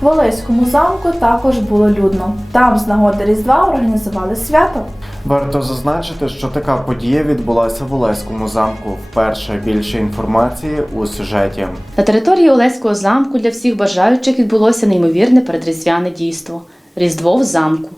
В Олеському замку також було людно. Там з нагоди Різдва організували свято. Варто зазначити, що така подія відбулася в Олеському замку. Вперше більше інформації у сюжеті. На території Олеського замку для всіх бажаючих відбулося неймовірне передріздвяне дійство Різдво в замку,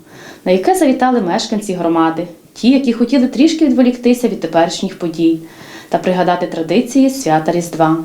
на яке завітали мешканці громади, ті, які хотіли трішки відволіктися від теперішніх подій та пригадати традиції свята Різдва.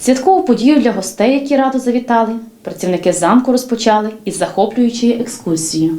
Святкову подію для гостей, які радо завітали, працівники замку розпочали із захоплюючої екскурсії.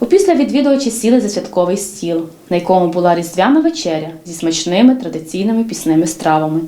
Опісля відвідувачі сіли за святковий стіл, на якому була різдвяна вечеря зі смачними традиційними пісними стравами.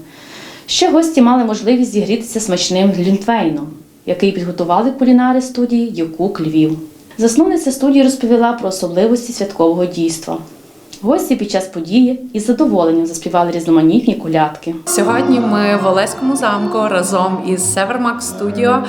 Ще гості мали можливість зігрітися смачним глінтвейном, який підготували кулінари студії Юкук Львів. Засновниця студії розповіла про особливості святкового дійства. Гості під час події із задоволенням заспівали різноманітні колядки. Сьогодні ми в Олеському замку разом із Studio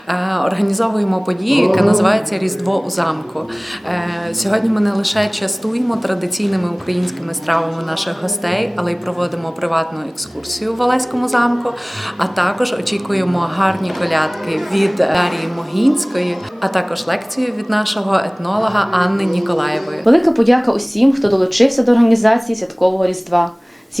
е, організовуємо подію, яка називається Різдво у замку. Е, Сьогодні ми не лише частуємо традиційними українськими стравами наших гостей, але й проводимо приватну екскурсію в Олеському замку. А також очікуємо гарні колядки від Дарії Могінської, а також лекцію від нашого етнолога Анни Ніколаєвої. Велика подяка усім, хто долучився до організації святкового Різдва з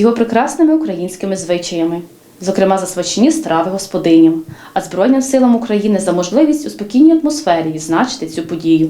його прекрасними українськими звичаями, зокрема за смачні страви господиням, а Збройним силам України за можливість у спокійній атмосфері відзначити цю подію.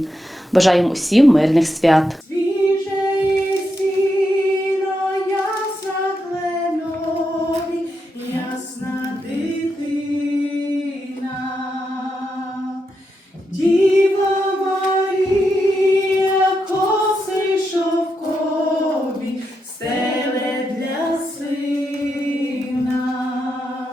Бажаємо усім мирних свят.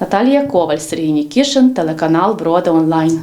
Наталія Коваль, Сергій Нікішин, телеканал Броди Онлайн.